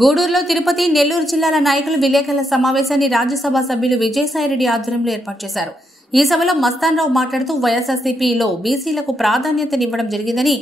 గూడూరులో తిరుపతి నెల్లూరు జిల్లాల నాయకులు విలేకరుల సమావేశాన్ని రాజ్యసభ సభ్యులు విజయసాయిరెడ్డి ఆధ్వర్యంలో ఏర్పాటు చేశారు. ఈ సభలో మస్తాన్రావు మాట్లాడుతూ వైఎస్ఆర్సీపీలో బీసీలకు ప్రాధాన్యతనివ్వడం జరిగిందని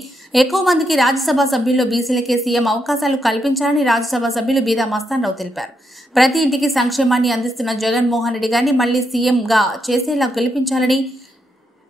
ఎక్కువ మందికి రాజ్యసభ సభ్యుల్లో బీసీలకే సీఎం అవకాశాలు కల్పించాలని రాజ్యసభ సభ్యులు బీదా మస్తాన్రావు తెలిపారు. ప్రతి ఇంటికి సంక్షేమాన్ని అందిస్తున్న జగన్మోహన్ రెడ్డి గారిని మళ్ళీ సీఎంగా చేసేలా గెలిపించాలని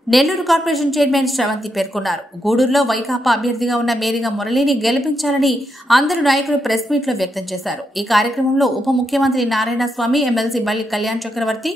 నెల్లూరు కార్పొరేషన్ చైర్మన్ శ్రవంతి పేర్కొన్నారు. గూడూరులో వైకాపా అభ్యర్థిగా ఉన్న మేరిగా మురళిని గెలిపించాలని అందరు నాయకులు ప్రెస్ మీట్లో వ్యక్తం చేశారు. ఈ కార్యక్రమంలో ఉప ముఖ్యమంత్రి నారాయణ స్వామి ఎమ్మెల్సీ బల్లి కళ్యాణ్ చక్రవర్తి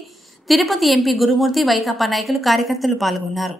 తిరుపతి ఎంపీ గురుమూర్తి వైకాపా నాయకులు కార్యకర్తలు పాల్గొన్నారు.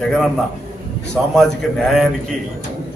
జగనన్న సామాజిక న్యాయానికి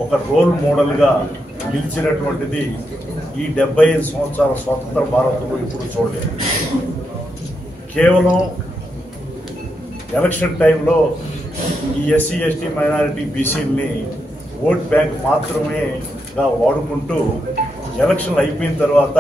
ఒక రోల్ మోడల్గా నిలిచినటువంటిది ఈ డెబ్బై ఐదు సంవత్సరాల స్వతంత్ర భారత్లో ఇప్పుడు చూడలేదు. కేవలం ఎలక్షన్ టైంలో ఈ ఎస్సీ ఎస్టీ మైనారిటీ బీసీలని ఓట్ బ్యాంక్ మాత్రమేగా వాడుకుంటూ ఎలక్షన్లు అయిపోయిన తర్వాత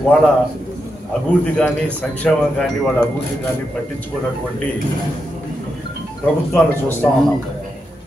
వాళ్ళ అభివృద్ధి కానీ సంక్షేమం కానీ వాళ్ళ అభివృద్ధి కానీ పట్టించుకున్నటువంటి ప్రభుత్వాన్ని చూస్తా ఉన్నాం.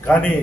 కానీ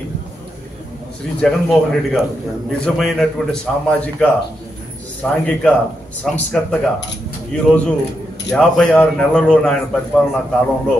శ్రీ జగన్మోహన్ రెడ్డి గారు నిజమైనటువంటి సామాజిక సాంఘిక సంస్కర్తగా ఈరోజు యాభై ఆరు నెలల్లో ఆయన పరిపాలనా కాలంలో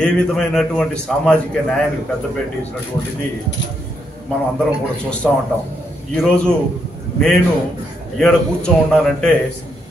ఏ విధమైనటువంటి సామాజిక న్యాయానికి పెద్దపేట ఇచ్చినటువంటిది మనం అందరం కూడా చూస్తూ ఉంటాం. ఈరోజు నేను ఏడ కూర్చో ఉన్నానంటే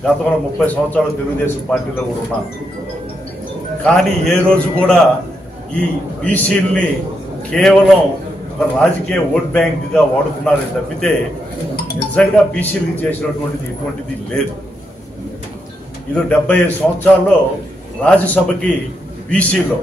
గతంలో ముప్పై సంవత్సరాలు తెలుగుదేశం పార్టీలో కూడా ఉన్నాను. కానీ ఏ రోజు కూడా ఈ బీసీల్ని కేవలం ఒక రాజకీయ ఓట్ బ్యాంక్గా వాడుకున్నారని తప్పితే నిజంగా బీసీలకి చేసినటువంటిది ఎటువంటిది లేదు. ఇది డెబ్బై ఐదు సంవత్సరాల్లో రాజ్యసభకి బీసీలో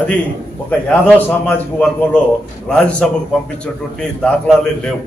అది ఒక యాదవ సామాజిక వర్గంలో రాజ్యసభకు పంపించినటువంటి దాఖలాలే లేవు.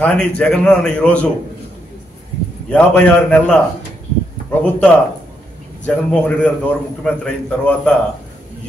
కానీ జగన్ ఈరోజు యాభై ఆరు నెలల ప్రభుత్వ జగన్మోహన్ రెడ్డి గారు గౌరవ ముఖ్యమంత్రి అయిన తర్వాత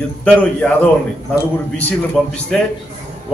ఇద్దరు యాదవుల్ని నలుగురు బీసీలను పంపిస్తే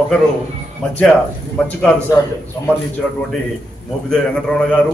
ఒకరు మధ్య మత్స్యకారు సంబంధించినటువంటి మోపిదేవి వెంకటరమణ గారు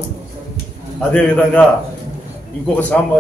అదేవిధంగా ఇంకొక సామా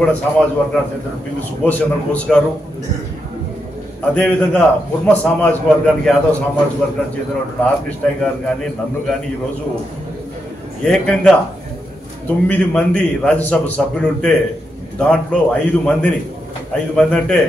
కూడా సామాజిక వర్గానికి చెందిన పిల్లి సుభాష్ చంద్రబోస్ గారు. అదేవిధంగా కుర్మ సామాజిక వర్గానికి యాదవ్ సామాజిక వర్గానికి చెందినటువంటి ఆర్ కృష్ణయ్య గారు కానీ నన్ను కానీ ఈరోజు ఏకంగా తొమ్మిది మంది రాజ్యసభ సభ్యులుంటే దాంట్లో ఐదు మందిని ఐదు మంది అంటే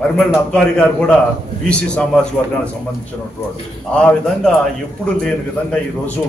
పరిమళ అబ్దారి గారు కూడా బీసీ సామాజిక వర్గానికి సంబంధించినటువంటి వాడు. ఆ విధంగా ఎప్పుడు లేని విధంగా ఈరోజు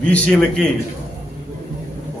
బీసీలకి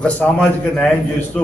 ఒక సామాజిక న్యాయం చేస్తూ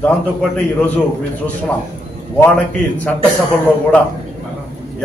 దాంతోపాటు ఈరోజు మేము చూస్తున్నాం వాళ్ళకి చట్టసభల్లో కూడా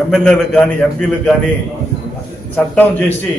ఎమ్మెల్యేలకు కానీ ఎంపీలకు కానీ చట్టం చేసి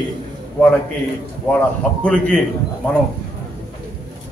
వాళ్ళకి వాళ్ళ హక్కులకి మనం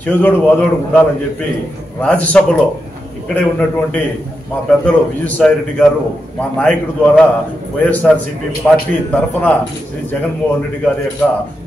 చేదోడు వాదోడు ఉండాలని చెప్పి రాజ్యసభలో ఇక్కడే ఉన్నటువంటి మా పెద్దలు విజయసాయి రెడ్డి గారు మా నాయకుడి ద్వారా వైఎస్ఆర్సీపీ పార్టీ తరఫున శ్రీ జగన్మోహన్ రెడ్డి గారి యొక్క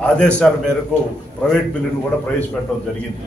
ఆదేశాల మేరకు ప్రైవేట్ బిల్లును కూడా ప్రవేశపెట్టడం జరిగింది.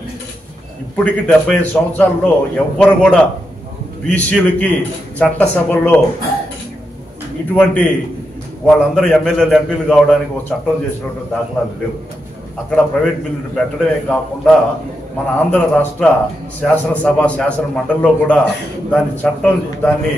ఇప్పటికి డెబ్బై ఐదు సంవత్సరాల్లో ఎవ్వరు కూడా బీసీలకి చట్టసభల్లో ఇటువంటి వాళ్ళందరూ ఎమ్మెల్యేలు ఎంపీలు కావడానికి ఒక చట్టం చేసినటువంటి దాఖలాలు లేవు. అక్కడ ప్రైవేట్ బిల్లును పెట్టడమే కాకుండా మన ఆంధ్ర రాష్ట్ర శాసనసభ శాసన మండలిలో కూడా దాని చట్టం దాన్ని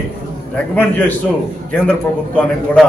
రికమెండ్ చేస్తూ కేంద్ర ప్రభుత్వానికి కూడా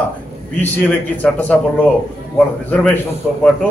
బీసీలకి చట్టసభల్లో వాళ్ళ రిజర్వేషన్తో పాటు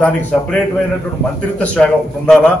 దానికి సపరేట్ అయినటువంటి మంత్రిత్వ శాఖ ఒకటి ఉండాలా?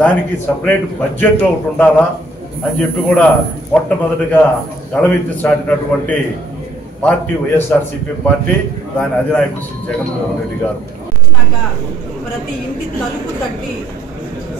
దానికి సపరేట్ బడ్జెట్ ఒకటి ఉండాలా? అని చెప్పి కూడా మొట్టమొదటిగా గళవెత్తి చాటినటువంటి పార్టీ వైఎస్ఆర్సీపీ పార్టీ దాని అధినాయకుడు శ్రీ జగన్మోహన్ రెడ్డి గారు. వచ్చినాక ప్రతి ఇంటి తలుపు తట్టి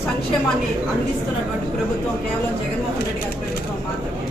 సంక్షేమాన్ని అందిస్తున్నటువంటి ప్రభుత్వం కేవలం జగన్మోహన్ రెడ్డి గారి ప్రభుత్వం మాత్రమే.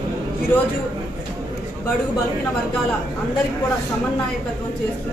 ఈరోజు బడుగు బలహీన వర్గాల అందరికి కూడా సమన్వయకత్వం చేస్తూ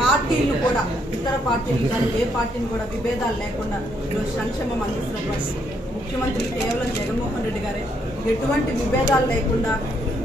పార్టీలు కూడా ఇతర పార్టీలు కానీ ఏ పార్టీని కూడా విభేదాలు లేకుండా ఈరోజు సంక్షేమం అందిస్తున్నటువంటి ముఖ్యమంత్రి కేవలం జగన్మోహన్ రెడ్డి గారే. ఎటువంటి విభేదాలు లేకుండా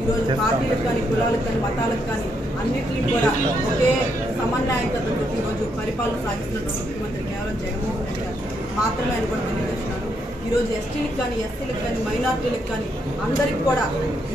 ఈరోజు పార్టీలకు కానీ కులాలకు కానీ మతాలకు కానీ అన్నింటినీ కూడా ఒకే సమన్వయకతతో ఈరోజు పరిపాలన సాగిస్తున్నటువంటి ముఖ్యమంత్రి కేవలం జగన్మోహన్ రెడ్డి గారు మాత్రమే అని కూడా తెలియజేస్తున్నారు. ఈరోజు ఎస్టీలకు కానీ ఎస్సీలకు కానీ మైనార్టీలకు కానీ అందరికి కూడా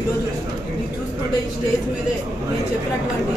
ఈరోజు మీరు చూసుకుంటే ఈ స్టేజ్ మీదే నేను చెప్పినటువంటి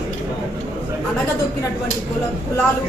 అనగదొక్కినటువంటి కుల కులాలు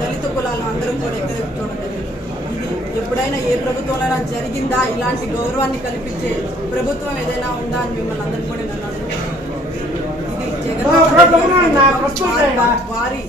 దళిత కులాలు అందరం కూడా ఎక్కడ చూడడం ఇది ఎప్పుడైనా ఏ ప్రభుత్వంలో జరిగిందా? ఇలాంటి గౌరవాన్ని కల్పించే ప్రభుత్వం ఏదైనా ఉందా అని మిమ్మల్ని అందరికీ కూడా నన్ను అడుగుతున్నాను. ఇది జగన్ జగన్మోహన్ రెడ్డి గారి వారి-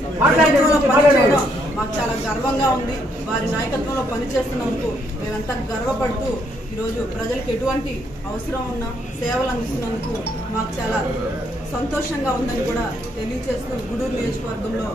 మాకు చాలా గర్వంగా ఉంది వారి నాయకత్వంలో పనిచేస్తున్నందుకు మేమెంత గర్వపడుతూ ఈరోజు ప్రజలకు ఎటువంటి అవసరం ఉన్నా సేవలు అందిస్తున్నందుకు మాకు చాలా సంతోషంగా ఉందని కూడా తెలియజేస్తూ గుడూరు నియోజకవర్గంలో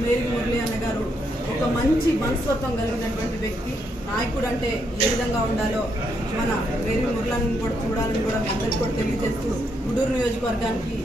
మేరీ మురళి అన్న గారు ఒక మంచి మనస్తత్వం కలిగినటువంటి వ్యక్తి నాయకుడు అంటే ఏ విధంగా ఉండాలో మన వేరే మురళిని కూడా చూడాలని కూడా మీ అందరికీ కూడా తెలియజేస్తూ గుడూరు నియోజకవర్గానికి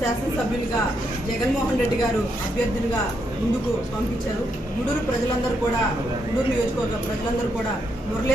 శాసనసభ్యులుగా జగన్మోహన్ రెడ్డి గారు అభ్యర్థులుగా ముందుకు పంపించారు. గుడూరు ప్రజలందరూ కూడా గుడూరు నియోజకవర్గ ప్రజలందరూ కూడా మురళి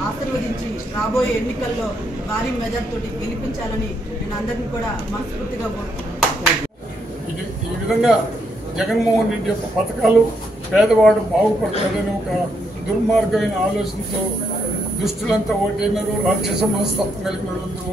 ఆశీర్వదించి రాబోయే ఎన్నికల్లో భారీ మెజార్టీతో గెలిపించాలని నేను అందరినీ కూడా మనస్ఫూర్తిగా కోరుతున్నాను ఈ విధంగా జగన్మోహన్ రెడ్డి యొక్క పథకాలు పేదవాడు బాగుపడతాడని ఒక దుర్మార్గమైన ఆలోచనతో దుష్టులంతా ఒకటైనారు రాక్షస మనస్తత్వం కలిగిన వాళ్ళందరూ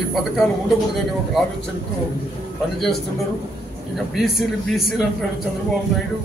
ఈ పథకాలు ఉండకూడదనే ఒక ఆలోచనతో పనిచేస్తున్నారు. ఇక బీసీలు బీసీలు అంటాడు చంద్రబాబు నాయుడు.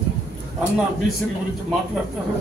అన్న బీసీల గురించి మాట్లాడతాడు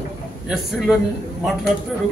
ఎస్సీలోని మాట్లాడతాడు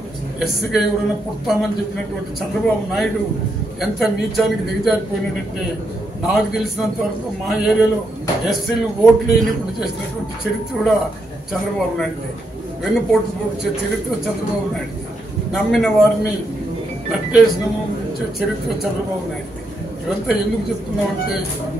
ఎస్సీగా ఎవరైనా పుడతామని చెప్పినటువంటి చంద్రబాబు నాయుడు ఎంత నీచానికి దిగజారిపోయినాడంటే నాకు తెలిసినంత వరకు మా ఏరియాలో ఎస్సీలు ఓట్లు వేయకుండా చేసినటువంటి చరిత్ర కూడా చంద్రబాబు నాయుడు వెన్నుపోటు పొడిచే చరిత్ర చంద్రబాబు నాయుడు నమ్మిన వారిని నట్టేసిన చరిత్ర చంద్రబాబు నాయుడు ఇవంతా ఎందుకు చెప్తున్నామంటే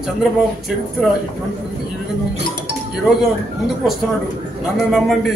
చంద్రబాబు చరిత్ర ఇటువంటి ఈ విధంగా ఉంది. ఈరోజు ముందుకు వస్తున్నాడు. నన్ను నమ్మండి.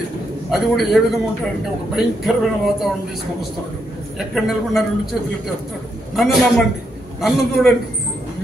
అది కూడా ఏ విధంగా ఉంటాడంటే ఒక భయంకరమైన వాతావరణం తీసుకొని వస్తున్నాడు. ఎక్కడ నిలబడినా రెండు చేతులు తెస్తాడు నన్ను నమ్మండి. నన్ను చూడండి.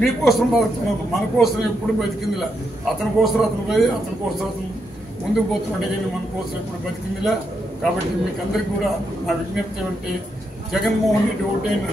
మీకోసం మన కోసం ఎప్పుడు బతికిందిలా? అతని కోసం అతను పోయి అతని కోసం అతను ముందుకు పోతున్నాడు కానీ మన కోసం ఎప్పుడు బతికిందిలా? కాబట్టి మీకు అందరికి కూడా నా విజ్ఞప్తి ఏమంటే జగన్మోహన్ రెడ్డి ఒకటైన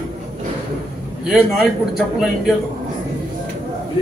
ఏ నాయకుడు చెప్పలే ఇండియాలో?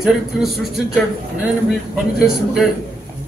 చరిత్రను సృష్టించాడు. నేను మీకు పని చేస్తుంటే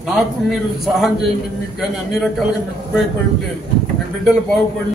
నాకు మీరు సహాయం చేయండి. మీకు కానీ అన్ని రకాలుగా మీకు ఉపయోగపడి ఉంటే మీ బిడ్డలు బాగుపడి